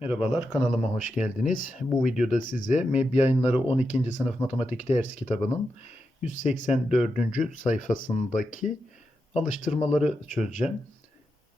Merhabalar, kanalıma hoş geldiniz. Bu videoda size MEB Yayınları 12. Sınıf Matematik Ders kitabının 184. sayfasındaki alıştırmaları çözeceğim.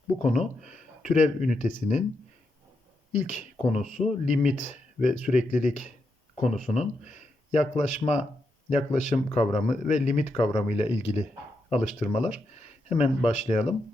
Bu konu türev ünitesinin ilk konusu limit ve süreklilik konusunun yaklaşma, yaklaşım kavramı ve limit kavramı ile ilgili alıştırmalar. Hemen başlayalım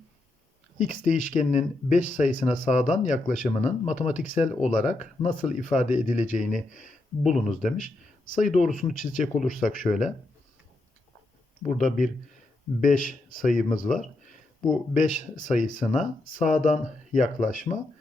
x değişkeninin 5 sayısına sağdan yaklaşımının matematiksel olarak nasıl ifade edileceğini bulunuz demiş. Sayı doğrusunu çizecek olursak şöyle. Burada bir 5 sayımız var. Bu 5 sayısına sağdan yaklaşma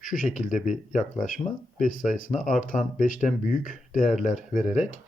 şu şekilde bir yaklaşma. 5 sayısına artan 5'ten büyük değerler vererek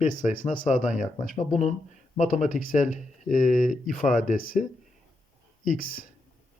5 sayısına sağdan yaklaşma. Bunun matematiksel e, ifadesi x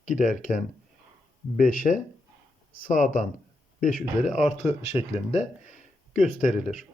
giderken 5'e sağdan 5 üzeri artı şeklinde gösterilir.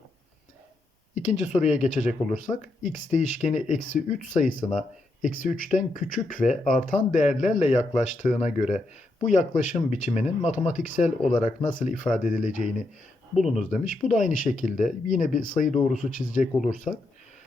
İkinci soruya geçecek olursak x değişkeni eksi 3 sayısına eksi 3'ten küçük ve artan değerlerle yaklaştığına göre bu yaklaşım biçiminin matematiksel olarak nasıl ifade edileceğini bulunuz demiş. Bu da aynı şekilde yine bir sayı doğrusu çizecek olursak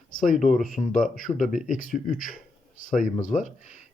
sayı doğrusunda şurada bir eksi 3 sayımız var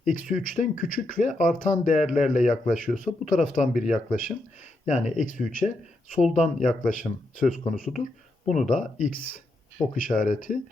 eksi 3'ten küçük ve artan değerlerle yaklaşıyorsa bu taraftan bir yaklaşım yani eksi 3'e soldan yaklaşım söz konusudur. Bunu da x ok işareti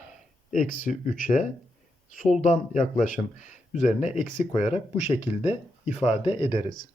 eksi 3'e soldan yaklaşım üzerine eksi koyarak bu şekilde ifade ederiz.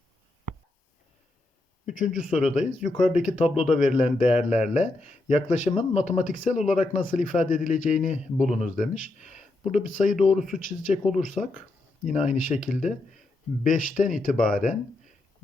Üçüncü sorudayız. Yukarıdaki tabloda verilen değerlerle yaklaşımın matematiksel olarak nasıl ifade edileceğini bulunuz demiş. Burada bir sayı doğrusu çizecek olursak Yine aynı şekilde 5'ten itibaren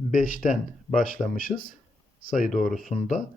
5'ten başlamışız sayı doğrusunda.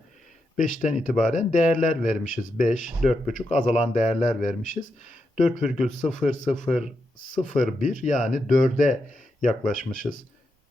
5'ten itibaren değerler vermişiz. 5, 4,5 azalan değerler vermişiz. 4,0001 yani 4'e yaklaşmışız.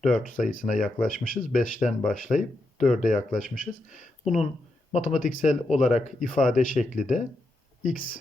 4 sayısına yaklaşmışız. 5'ten başlayıp 4'e yaklaşmışız. Bunun matematiksel olarak ifade şekli de x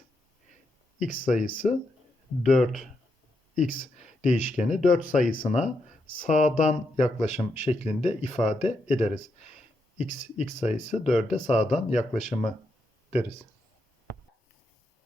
x sayısı 4 x değişkeni 4 sayısına sağdan yaklaşım şeklinde ifade ederiz. x, x sayısı 4'e sağdan yaklaşımı deriz.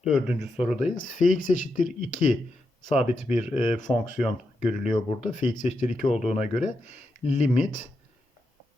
Dördüncü sorudayız. fx eşittir 2 sabit bir e, fonksiyon görülüyor burada. fx eşittir 2 olduğuna göre limit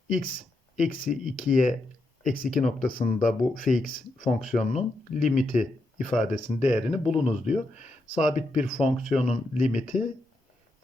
x eksi 2'ye eksi 2 noktasında bu fx fonksiyonunun limiti ifadesinin değerini bulunuz diyor. Sabit bir fonksiyonun limiti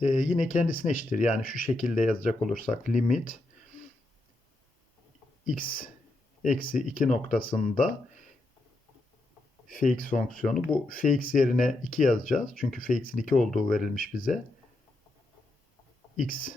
e, yine kendisine eşittir. Yani şu şekilde yazacak olursak limit x eksi 2 noktasında fx fonksiyonu. Bu fx yerine 2 yazacağız. Çünkü fx'in 2 olduğu verilmiş bize. x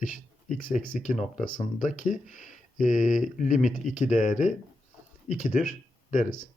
eşit x eksi 2 noktasındaki e, limit 2 değeri 2'dir deriz.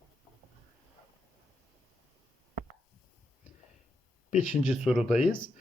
Beşinci sorudayız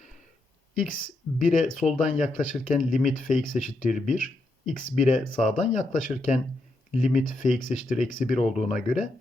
x 1'e soldan yaklaşırken limit fx eşittir 1. x 1'e sağdan yaklaşırken limit fx eşittir eksi 1 olduğuna göre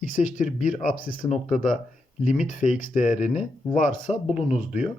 x eşittir 1 absisli noktada limit fx değerini varsa bulunuz diyor.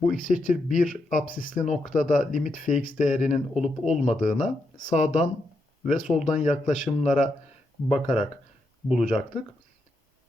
Bu x eşittir 1 absisli noktada limit fx değerinin olup olmadığına sağdan ve soldan yaklaşımlara bakarak bulacaktık.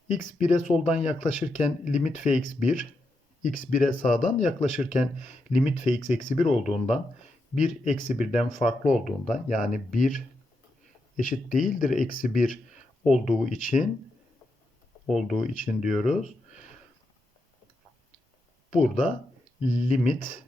x 1'e soldan yaklaşırken limit fx 1, x 1'e sağdan yaklaşırken limit fx eksi 1 olduğundan 1 eksi 1'den farklı olduğundan yani 1 eşit değildir eksi 1 olduğu için olduğu için diyoruz. Burada limit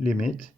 limit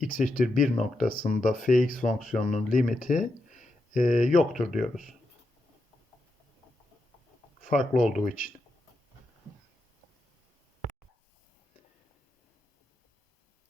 x eşittir 1 noktasında fx fonksiyonunun limiti e, yoktur diyoruz. Farklı olduğu için.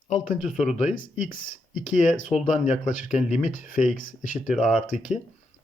Altıncı sorudayız. x 2'ye soldan yaklaşırken limit fx eşittir a artı 2.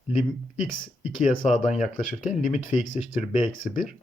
Lim, x 2'ye sağdan yaklaşırken limit fx eşittir b eksi 1.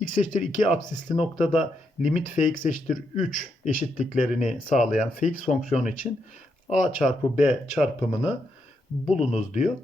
x eşittir 2 absisli noktada limit fx eşittir 3 eşitliklerini sağlayan fx fonksiyonu için a çarpı b çarpımını bulunuz diyor.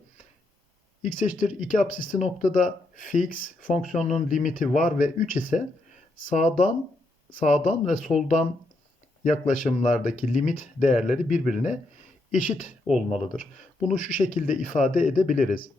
x eşittir 2 absisli noktada fx fonksiyonunun limiti var ve 3 ise sağdan sağdan ve soldan yaklaşımlardaki limit değerleri birbirine eşit olmalıdır. Bunu şu şekilde ifade edebiliriz.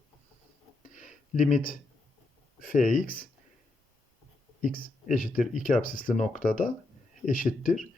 Limit fx x eşittir 2 absisli noktada eşittir.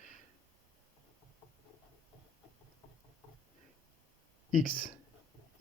x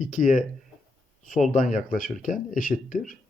2'ye soldan yaklaşırken eşittir.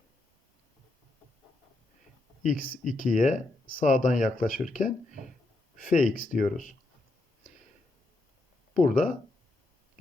x 2'ye sağdan yaklaşırken fx diyoruz. Burada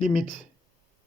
limit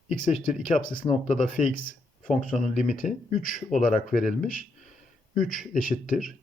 x eşittir 2 absisli noktada fx fonksiyonun limiti 3 olarak verilmiş. 3 eşittir.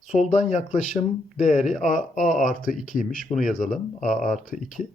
Soldan yaklaşım değeri a, a artı 2'ymiş. Bunu yazalım. a artı 2.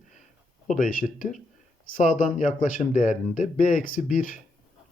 O da eşittir. Sağdan yaklaşım değerinde b eksi 1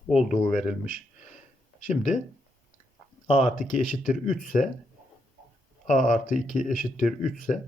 olduğu verilmiş. Şimdi a artı 2 eşittir 3 ise a artı 2 eşittir 3 ise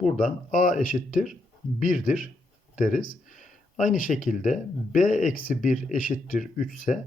buradan a eşittir 1'dir deriz. Aynı şekilde b eksi 1 eşittir 3 ise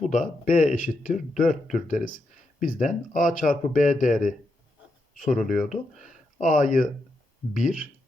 bu da b eşittir 4'tür deriz. Bizden a çarpı b değeri soruluyordu. a'yı 1,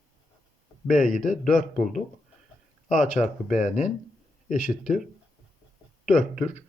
b'yi de 4 bulduk. a çarpı b'nin eşittir 4'tür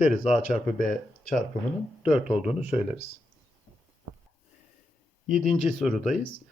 deriz. a çarpı b çarpımının 4 olduğunu söyleriz. Yedinci sorudayız.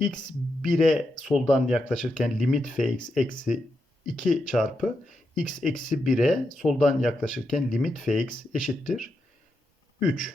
x 1'e soldan yaklaşırken limit fx eksi 2 çarpı x eksi 1'e soldan yaklaşırken limit fx eşittir 3.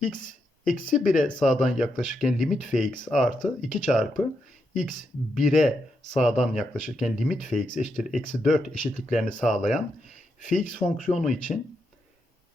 x eksi 1'e sağdan yaklaşırken limit fx artı 2 çarpı x 1'e sağdan yaklaşırken limit fx eşittir eksi 4 eşitliklerini sağlayan fx fonksiyonu için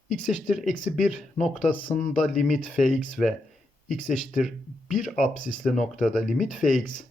x eşittir eksi 1 noktasında limit fx ve x eşittir 1 absisli noktada limit fx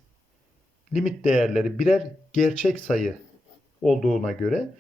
limit değerleri birer gerçek sayı olduğuna göre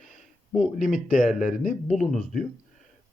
bu limit değerlerini bulunuz diyor.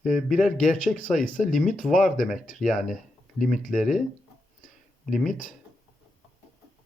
Ee, birer gerçek sayı ise limit var demektir. Yani limitleri limit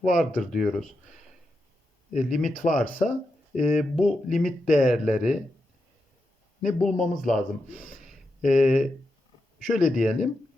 vardır diyoruz. E, limit varsa e, bu limit değerleri ne bulmamız lazım? E, şöyle diyelim.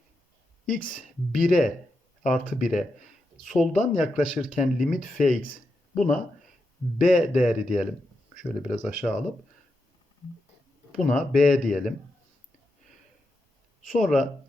X 1'e artı 1'e soldan yaklaşırken limit fx buna b değeri diyelim. Şöyle biraz aşağı alıp buna b diyelim. Sonra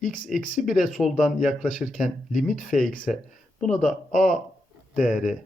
x eksi 1'e soldan yaklaşırken limit fx'e buna da a değeri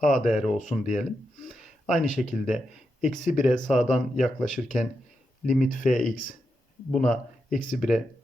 a değeri olsun diyelim. Aynı şekilde eksi 1'e sağdan yaklaşırken limit fx buna eksi 1'e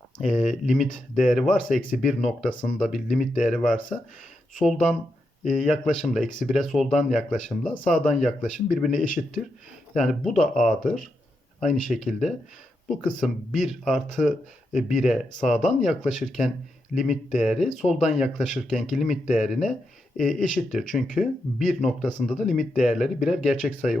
e, limit değeri varsa eksi 1 noktasında bir limit değeri varsa soldan e, yaklaşımla eksi 1'e soldan yaklaşımla sağdan yaklaşım birbirine eşittir. Yani bu da a'dır. Aynı şekilde bu kısım 1 artı 1'e sağdan yaklaşırken limit değeri soldan yaklaşırkenki limit değerine e, eşittir. Çünkü bir noktasında da limit değerleri birer gerçek sayı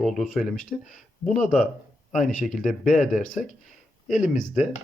olduğu söylemişti. Buna da aynı şekilde b dersek elimizde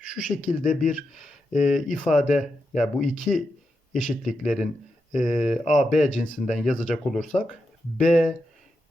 şu şekilde bir e, ifade ya yani bu iki eşitliklerin e, a b cinsinden yazacak olursak b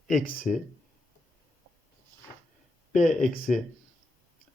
eksi b eksi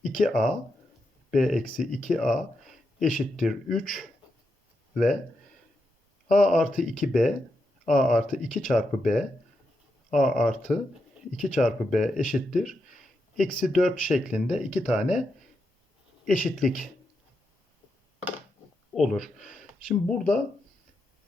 2a b eksi 2a eşittir 3 ve a artı 2b a artı 2 çarpı b a artı 2 çarpı b eşittir. Eksi 4 şeklinde iki tane eşitlik olur. Şimdi burada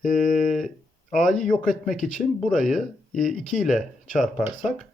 e, a'yı yok etmek için burayı e, 2 ile çarparsak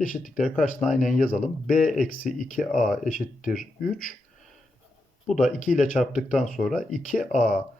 eşitlikleri karşısına aynen yazalım. b eksi 2a eşittir 3. Bu da 2 ile çarptıktan sonra 2a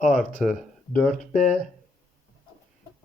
artı 4b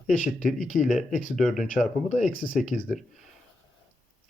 eşittir 2 ile eksi 4'ün çarpımı da eksi 8'dir.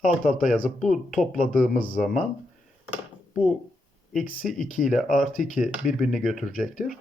Alt alta yazıp bu topladığımız zaman bu eksi 2 ile artı 2 birbirini götürecektir.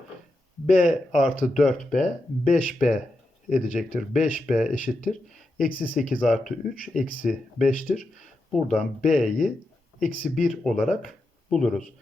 b artı 4b 5b edecektir. 5b eşittir. Eksi 8 artı 3 eksi 5'tir. Buradan b'yi eksi 1 olarak buluruz.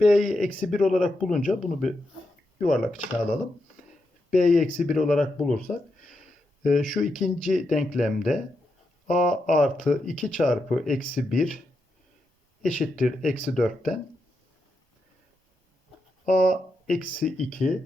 b'yi eksi 1 olarak bulunca bunu bir yuvarlak içine alalım. b'yi eksi 1 olarak bulursak e, şu ikinci denklemde a artı 2 çarpı eksi 1 eşittir eksi 4'ten a eksi 2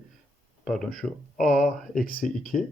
pardon şu a eksi 2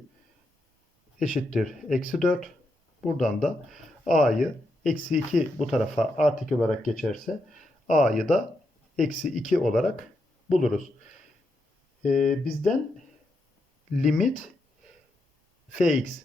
eşittir eksi 4. Buradan da a'yı eksi 2 bu tarafa artı 2 olarak geçerse a'yı da eksi 2 olarak buluruz. Ee, bizden limit fx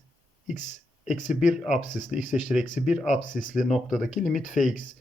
x eksi 1 absisli x eşittir eksi 1 absisli noktadaki limit fx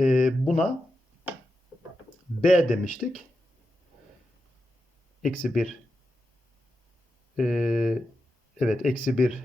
Ee, buna b demiştik. Eksi 1 ee, evet eksi 1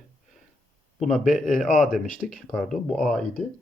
buna b, e, a demiştik. Pardon bu a idi.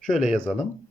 Şöyle yazalım.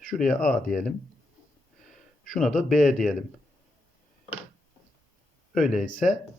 Şuraya a diyelim. Şuna da b diyelim. Öyleyse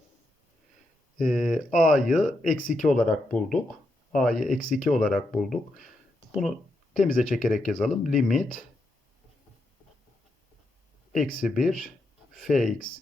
e, a'yı eksi 2 olarak bulduk. a'yı eksi 2 olarak bulduk. Bunu temize çekerek yazalım. Limit eksi 1 fx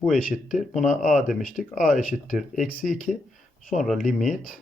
bu eşittir. Buna a demiştik. a eşittir eksi 2. Sonra limit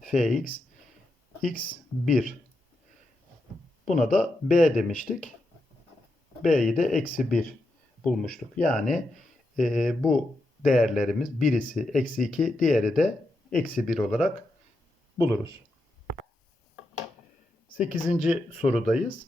fx x 1. Buna da b demiştik. b'yi de eksi 1 bulmuştuk. Yani e, bu değerlerimiz birisi eksi 2 diğeri de eksi 1 olarak buluruz. 8. sorudayız.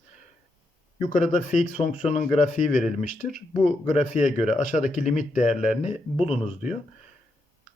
Yukarıda fx fonksiyonun grafiği verilmiştir. Bu grafiğe göre aşağıdaki limit değerlerini bulunuz diyor.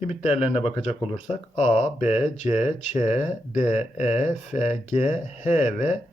Limit değerlerine bakacak olursak a, b, c, ç, d, e, f, g, h ve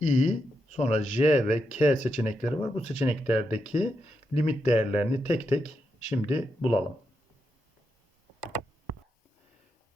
i sonra j ve k seçenekleri var. Bu seçeneklerdeki limit değerlerini tek tek şimdi bulalım.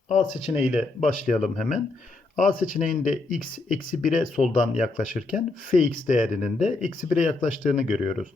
A seçeneğiyle başlayalım hemen. A seçeneğinde x eksi 1'e soldan yaklaşırken fx değerinin de eksi 1'e yaklaştığını görüyoruz.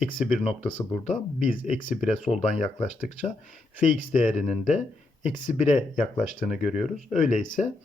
Eksi 1 noktası burada. Biz eksi 1'e soldan yaklaştıkça fx değerinin de eksi 1'e yaklaştığını görüyoruz. Öyleyse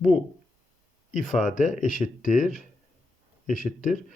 bu ifade eşittir eşittir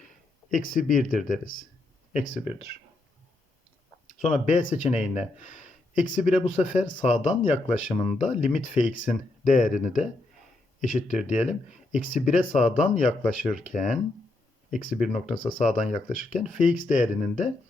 eksi 1'dir deriz. Eksi 1'dir. Sonra B seçeneğine eksi 1'e bu sefer sağdan yaklaşımında limit fx'in değerini de eşittir diyelim. Eksi 1'e sağdan yaklaşırken eksi 1 noktası sağdan yaklaşırken fx değerinin de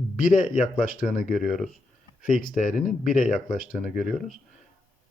1'e yaklaştığını görüyoruz. fx değerinin 1'e yaklaştığını görüyoruz.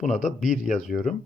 Buna da 1 yazıyorum.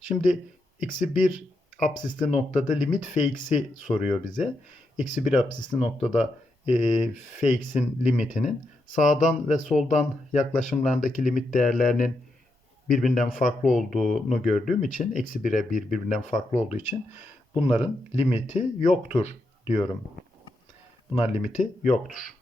Şimdi eksi 1 absisli noktada limit fx'i soruyor bize. Eksi 1 absisli noktada e, fx'in limitinin sağdan ve soldan yaklaşımlarındaki limit değerlerinin birbirinden farklı olduğunu gördüğüm için eksi 1'e 1 birbirinden farklı olduğu için bunların limiti yoktur diyorum. Bunlar limiti yoktur.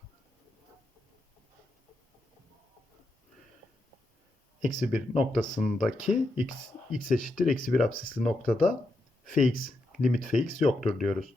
Eksi 1 noktasındaki x, x eşittir eksi 1 absisli noktada fx limit fx yoktur diyoruz.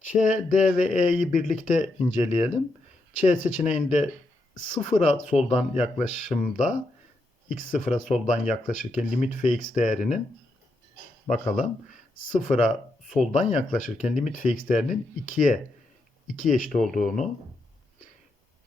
Ç, D ve E'yi birlikte inceleyelim. Ç seçeneğinde sıfıra soldan yaklaşımda x sıfıra soldan yaklaşırken limit fx değerinin bakalım sıfıra soldan yaklaşırken limit fx değerinin 2'ye 2 eşit olduğunu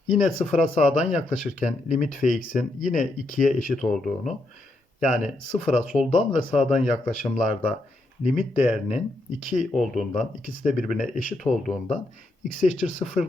yine sıfıra sağdan yaklaşırken limit fx'in yine 2'ye eşit olduğunu yani sıfıra soldan ve sağdan yaklaşımlarda limit değerinin 2 olduğundan ikisi de birbirine eşit olduğundan x eşittir 0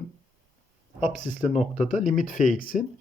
absisli noktada limit fx'in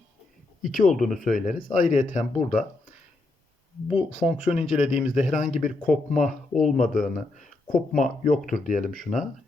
2 olduğunu söyleriz. Ayrıca burada bu fonksiyon incelediğimizde herhangi bir kopma olmadığını, kopma yoktur diyelim şuna.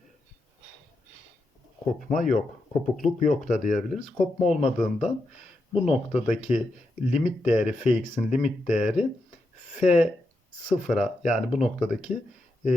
Kopma yok. Kopukluk yok da diyebiliriz. Kopma olmadığından bu noktadaki limit değeri fx'in limit değeri f sıfıra yani bu noktadaki e,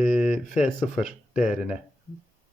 f0 değerine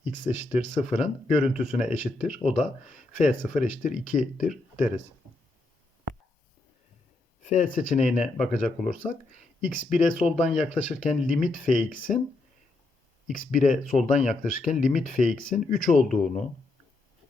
x eşittir 0'ın görüntüsüne eşittir. O da f0 eşittir 2'dir deriz. F seçeneğine bakacak olursak x 1'e soldan yaklaşırken limit fx'in x 1'e soldan yaklaşırken limit fx'in 3 olduğunu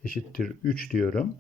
eşittir 3 diyorum.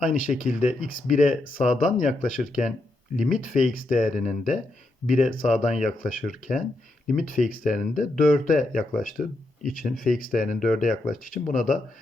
Aynı şekilde x 1'e sağdan yaklaşırken limit fx değerinin de 1'e sağdan yaklaşırken limit fx değerinin de 4'e yaklaştığı için fx değerinin 4'e yaklaştığı için buna da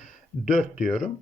4 diyorum.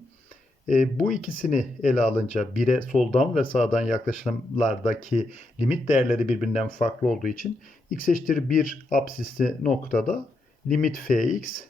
E, bu ikisini ele alınca 1'e soldan ve sağdan yaklaşımlardaki limit değerleri birbirinden farklı olduğu için x eşittir 1 absisli noktada limit fx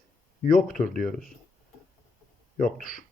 yoktur diyoruz. Yoktur.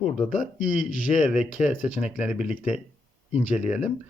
Burada da i, j ve k seçeneklerini birlikte inceleyelim.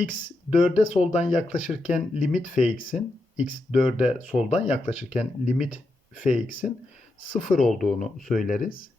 X 4'e soldan yaklaşırken limit fx'in x 4'e soldan yaklaşırken limit fx'in 0 olduğunu söyleriz.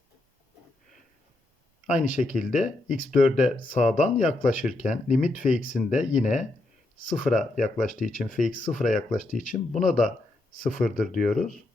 Aynı şekilde x4'e sağdan yaklaşırken limit fx'in de yine 0'a yaklaştığı için fx 0'a yaklaştığı için buna da 0'dır diyoruz.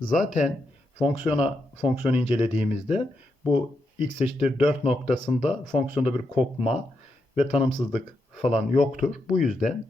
Zaten fonksiyona fonksiyonu incelediğimizde bu x eşittir 4 noktasında fonksiyonda bir kopma ve tanımsızlık falan yoktur. Bu yüzden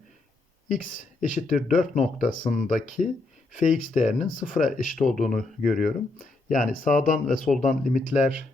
x eşittir 4 noktasındaki fx değerinin sıfıra eşit olduğunu görüyorum. Yani sağdan ve soldan limitler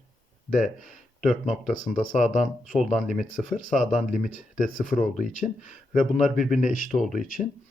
de 4 noktasında sağdan soldan limit 0, sağdan limit de 0 olduğu için ve bunlar birbirine eşit olduğu için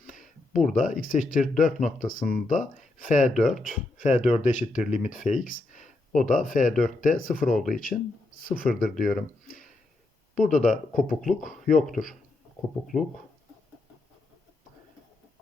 burada x eşittir 4 noktasında f4, f4 eşittir limit fx. O da f4'te 0 olduğu için 0'dır diyorum. Burada da kopukluk yoktur. Kopukluk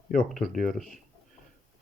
yoktur diyoruz.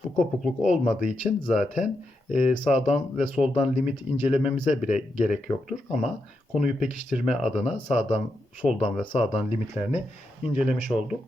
Bu kopukluk olmadığı için zaten e, sağdan ve soldan limit incelememize bile gerek yoktur. Ama konuyu pekiştirme adına sağdan, soldan ve sağdan limitlerini incelemiş olduk.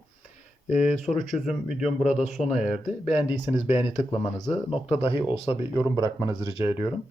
E, soru çözüm videom burada sona erdi. Beğendiyseniz beğeni tıklamanızı, nokta dahi olsa bir yorum bırakmanızı rica ediyorum.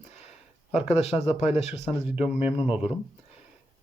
Arkadaşlarınızla paylaşırsanız videomu memnun olurum.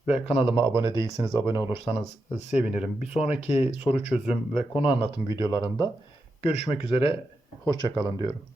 Ve kanalıma abone değilseniz abone olursanız sevinirim. Bir sonraki soru çözüm ve konu anlatım videolarında görüşmek üzere. Hoşçakalın diyorum.